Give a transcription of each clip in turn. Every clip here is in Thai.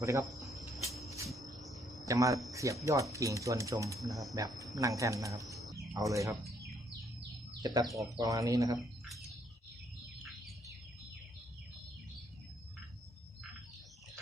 สวัสดีครับ จะมาเสียบยอดกิ่งชวนชมนะครับ แบบนั่งแท่นนะครับ เอาเลยครับ จะตัดออกประมาณนี้นะครับ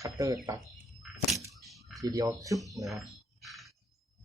คัตเตอร์ตัด ทีเดียวชึบเลยครับ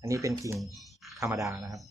อันนี้เป็นกิ่งธรรมดานะครับ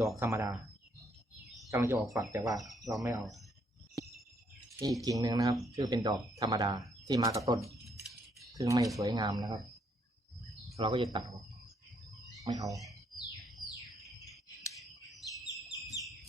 ดอกธรรมดากำลังจะออกฝักแต่ว่าเราไม่เอานี่อีกกิ่งหนึ่งนะครับคือเป็นดอกธรรมดาที่มากับต้น ซึ่งไม่สวยงามนะครับ เราก็จะตัดออก ไม่เอา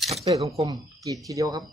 คัตเตอร์คมๆกรีดทีเดียวครับ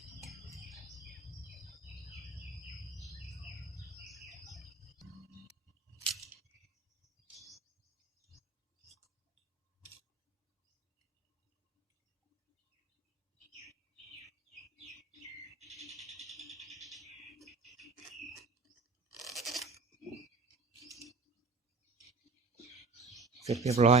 เสร็จเรียบร้อย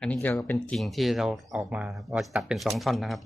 อันนี้ก็เป็นกิ่งที่เราออกมาครับเราจะตัดเป็นสองท่อนนะครับ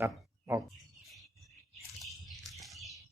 ตัดออก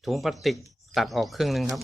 ถุงพลาสติกตัดออกครึ่งหนึ่งครับ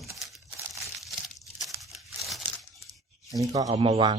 อันนี้ก็เอามาวาง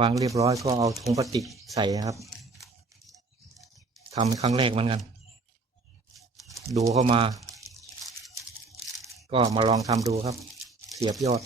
วางเรียบร้อยก็เอาถุงพลาสติกใส่ครับทำเป็นครั้งแรกเหมือนกัน ดูเข้ามา ก็มาลองทำดูครับ เสียบยอด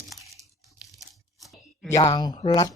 ยางรัด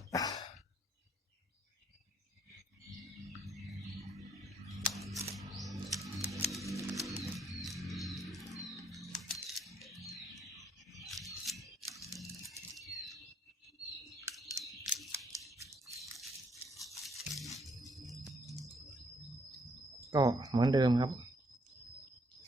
ก็เหมือนเดิมครับ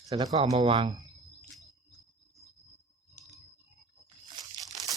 เสร็จแล้วก็เอามาวาง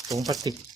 ถุงพลาสติก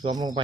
สวมลงไป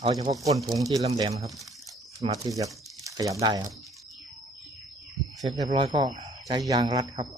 เอาเฉพาะก้นถุงที่ลแหลมๆครับ สามารถที่จะขยับได้ครับ เสร็จเรียบร้อยก็ใช้ยางรัดครับ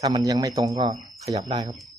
ถ้ามันยังไม่ตรงก็ขยับได้ครับ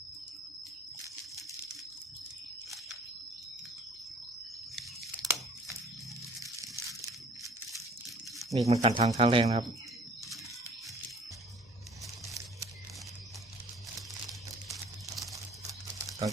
นี่มันการทางครั้งแรกนะครับ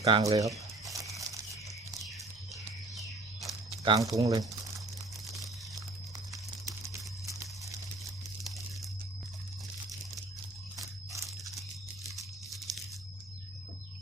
กลางๆเลยครับ กลางถุงเลย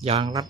ยางรัด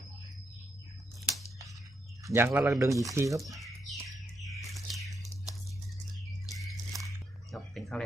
ยางรัดแล้วดึงอีกทีครับ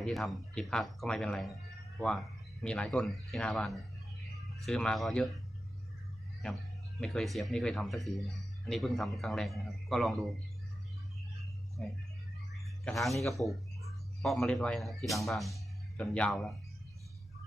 ที่ทำผิดพลาดก็ไม่เป็นไรเพราะว่ามีหลายต้นที่หน้าบ้าน ซื้อมาก็เยอะครับไม่เคยเสียบไม่เคยทำสักทีอันนี้เพิ่งทำเป็นครั้งแรกนะครับ ก็ลองดู กระถางนี้ก็ปลูกเพาะเมล็ดไว้นะครับ ที่หลังบ้าน จนยาวแล้ว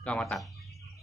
ก็มาตัด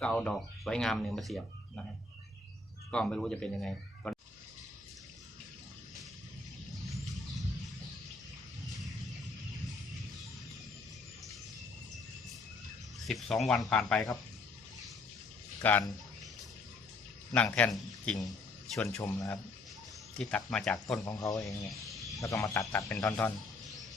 ก็เอาดอกสวยงามเนี่ยมาเสียบนะครับก็ไม่รู้จะเป็นยังไงตอน สิบสองวันผ่านไปครับ การนั่งแท่นกิ่งชวนชมนะครับ ที่ตัดมาจากต้นของเขาเองเนี่ย แล้วก็มาตัดตัดเป็นท่อน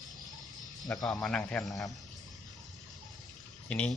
ๆ แล้วก็เอามานั่งแท่นนะครับ ทีนี้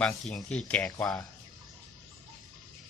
บางกิ่งที่แก่กว่า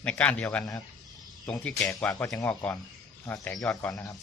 ในก้านเดียวกันนะครับ ตรงที่แก่กว่าก็จะงอกก่อนแตกยอดก่อนนะครับ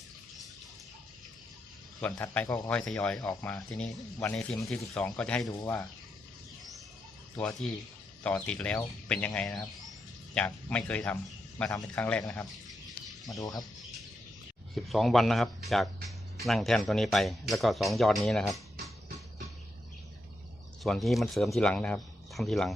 ส่วนถัดไปก็ค่อยทยอยออกมา ทีนี้วันนี้ทีมวันที่สิบสองก็จะให้ดูว่า ตัวที่ต่อติดแล้วเป็นยังไงนะครับ จากไม่เคยทำมาทำเป็นครั้งแรกนะครับ มาดูครับสิบสองวันนะครับ จากนั่งแท่นตัวนี้ไป แล้วก็สองยอดนี้นะครับ ส่วนที่มันเสริมทีหลังนะครับทำทีหลัง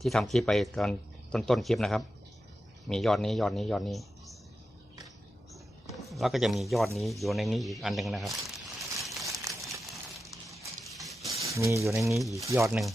ที่ทำคลิปไปตอนต้นต้นๆคลิปนะครับ มียอดนี้ยอดนี้ยอดนี้ แล้วก็จะมียอดนี้อยู่ในนี้อีกอันหนึ่งนะครับ มีอยู่ในนี้อีกยอดหนึ่ง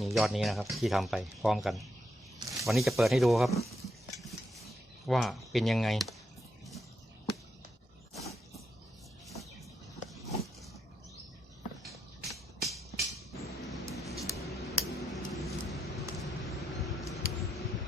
มียอดนี้นะครับ ที่ทำไปพร้อมกัน วันนี้จะเปิดให้ดูครับ ว่าเป็นยังไง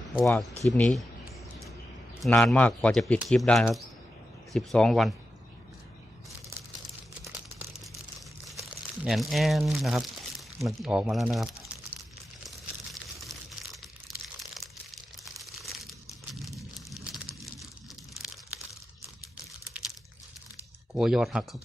เพราะว่าคลิปนี้ นานมากกว่าจะปิดคลิปได้ครับสิบสองวันแอนแอนนะครับ มันออกมาแล้วนะครับ ลัวยอดหักครับ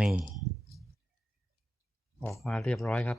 นี่ ออกมาเรียบร้อยครับ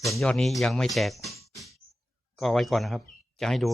ส่วนยอดนี้ยังไม่แตก ก็ไว้ก่อนนะครับ จะให้ดู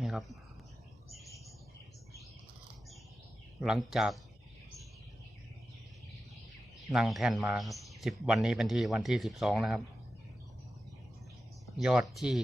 นี่ครับ หลังจาก นั่งแท่นมาครับสิบวันนี้เป็นที่วันที่สิบสองนะครับ ยอดที่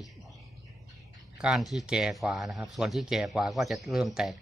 ก้านที่แก่กว่านะครับ ส่วนที่แก่กว่าก็จะเริ่มแตก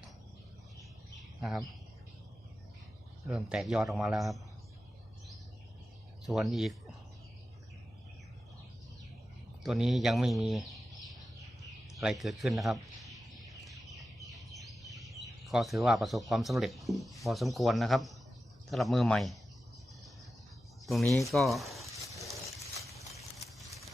นะครับ เริ่มแตกยอดออกมาแล้วครับ ส่วนอีก ตัวนี้ยังไม่มีอะไรเกิดขึ้นนะครับ ก็ถือว่าประสบความสำเร็จพอสมควรนะครับสำหรับมือใหม่ ตรงนี้ก็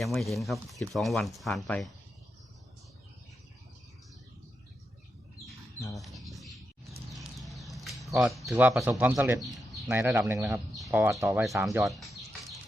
ยังไม่เห็นครับสิบสองวันผ่านไปก็ถือว่าประสบความสำเร็จในระดับหนึ่งนะครับ พอต่อไว้สามยอด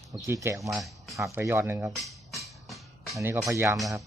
เมื่อกี้แกะออกมาหักไปยอดหนึ่งครับ อันนี้ก็พยายามนะครับ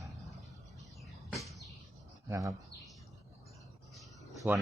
นะครับ ส่วน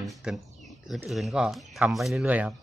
อื่นๆก็ทำไว้เรื่อยๆครับ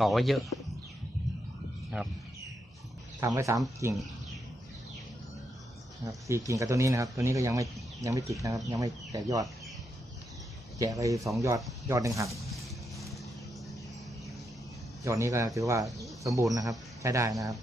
ต่อไว้เยอะครับทำไว้สามกิ่งนะครับสี่กิ่งกับตัวนี้นะครับ ตัวนี้ก็ยังไม่ยังไม่ติดนะครับ ยังไม่แตกยอด แกะไปสองยอดยอดหนึ่งหักยอดนี้ก็ถือว่าสมบูรณ์นะครับใช้ได้นะครับ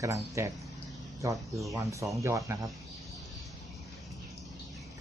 กำลังแตกยอดอยู่วันสองยอดนะครับ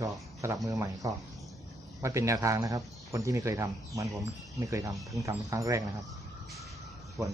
ก็สลับมือใหม่ก็ไว้เป็นแนวทางนะครับ คนที่ไม่เคยทำเหมือนผมไม่เคยทำเพิ่งทำเป็นครั้งแรกนะครับ ส่วน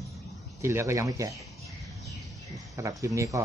ที่เหลือก็ยังไม่แกะสำหรับคลิปนี้ก็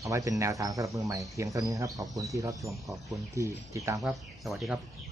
เอาไว้เป็นแนวทางสำหรับมือใหม่เพียงเท่านี้นะครับ ขอบคุณที่รับชมขอบคุณที่ติดตามครับ สวัสดีครับ